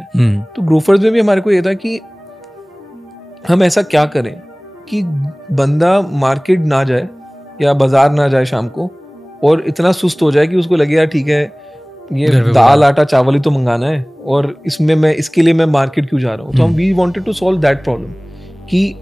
तो ग्रोफर्स में भी हमारे को ये था कि हम ऐसा क्या करें कि बंदा मार्केट ना जाए या बाज़ार ना जाए शाम को और इतना सुस्त हो जाए कि उसको लगे यार ठीक है ये दाल आटा चावल ही तो मंगाना है और इसमें मैं इसके लिए मैं मार्केट क्यों जा रहा हूँ? तो हम we wanted to solve that problem कि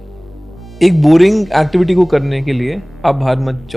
एक बोरिंग एक्टिविटी को करने के लिए आप बाहर मत जाओ।